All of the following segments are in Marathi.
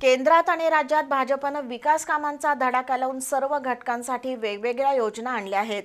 केंद्रात आणि राज्यात भाजपनं विकास कामांचा धडाका लावून सर्व घटकांसाठी वेगवेगळ्या योजना आणल्या आहेत.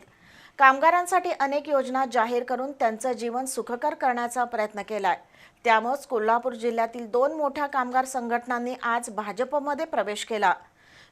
कामगारांसाठी अनेक योजना जाहीर करून त्यांचं जीवन सुखकर करण्याचा प्रयत्न केलाय. त्यामुळेच कोल्हापूर जिल्ह्यातील दोन मोठ्या कामगार संघटनांनी आज भाजपमध्ये प्रवेश केला.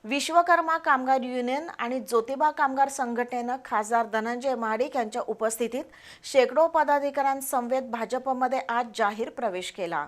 विश्वकर्मा कामगार युनियन आणि ज्योतिबा कामगार संघटनेनं खासदार धनंजय महाडिक यांच्या उपस्थितीत शेकडो पदाधिकाऱ्यांसमवेत भाजपमध्ये आज जाहीर प्रवेश केला.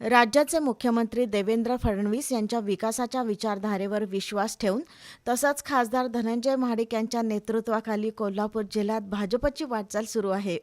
राज्याचे मुख्यमंत्री देवेंद्र फडणवीस यांच्या विकासाच्या विचारधारेवर विश्वास ठेवून तसंच खासदार धनंजय महाडिक यांच्या नेतृत्वाखाली कोल्हापूर जिल्ह्यात भाजपची वाटचाल सुरू आहे.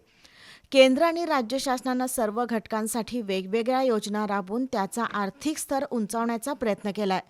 केंद्र आणि राज्य शासनानं सर्व घटकांसाठी वेगवेगळ्या योजना राबवून त्याचा आर्थिक स्तर उंचावण्याचा प्रयत्न केलाय.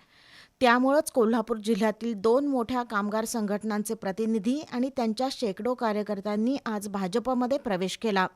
त्यामुळंच कोल्हापूर जिल्ह्यातील दोन मोठ्या कामगार संघटनांचे प्रतिनिधी आणि त्यांच्या शेकडो कार्यकर्त्यांनी आज भाजपमध्ये प्रवेश केला.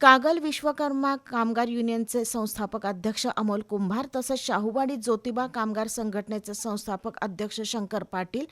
कागल विश्वकर्मा कामगार युनियनचे संस्थापक अध्यक्ष अमोल कुंभार तसंच शाहूवाडी ज्योतिबा कामगार संघटनेचे संस्थापक अध्यक्ष शंकर पाटील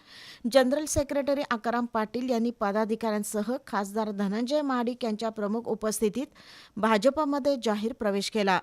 जनरल सेक्रेटरी आकाराम पाटील यांनी पदाधिकाऱ्यांसह खासदार धनंजय महाडिक यांच्या प्रमुख उपस्थितीत भाजपमध्ये जाहीर प्रवेश केला.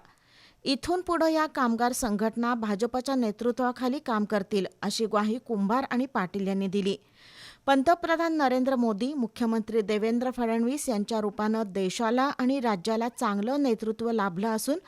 इथून पुढे या कामगार संघटना भाजपच्या नेतृत्वाखाली काम करतील अशी ग्वाही कुंभार आणि पाटील यांनी दिली. पंतप्रधान नरेंद्र मोदी मुख्यमंत्री देवेंद्र फडणवीस यांच्या रूपानं देशाला आणि राज्याला चांगलं नेतृत्व लाभलं असून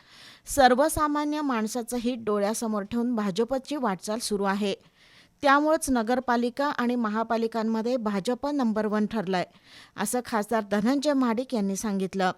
सर्वसामान्य माणसाचं हित डोळ्यासमोर ठेवून भाजपची वाटचाल सुरू आहे. त्यामुळेच नगरपालिका आणि महापालिकांमध्ये भाजप नंबर वन ठरलंय असं खासदार धनंजय महाडिक यांनी सांगितलं.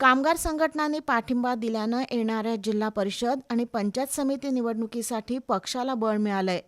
कामगार संघटनांनी पाठिंबा दिल्यानं येणाऱ्या जिल्हा परिषद आणि पंचायत समिती निवडणुकीसाठी पक्षाला बळ मिळालंय.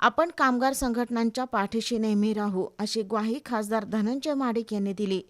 आपण कामगार संघटनांच्या पाठीशी नेहमी राहू अशी ग्वाही खासदार धनंजय माडिक यांनी दिली.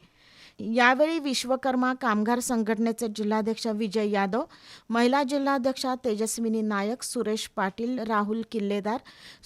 यावेळी विश्वकर्मा कामगार संघटनेचे जिल्हाध्यक्ष विजय यादव महिला जिल्हाध्यक्षा तेजस्विनी नायक सुरेश पाटील राहुल किल्लेदार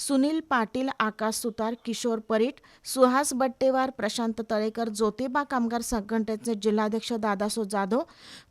सुनील पाटील आकाश सुतार किशोर परीट सुहास बट्टेवार प्रशांत तळेकर ज्योतिबा कामगार संघटनेचे जिल्हाध्यक्ष दादासो जाधव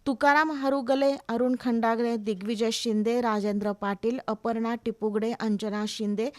तुकाराम हरुगले अरुण खंडागळे दिग्विजय शिंदे राजेंद्र पाटील अपर्णा टिपुगडे अंजना शिंदे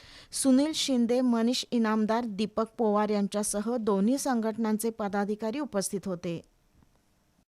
सुनील शिंदे मनीष इनामदार दीपक पोवार यांच्यासह दोन्ही संघटनांचे पदाधिकारी उपस्थित होते. abrazo te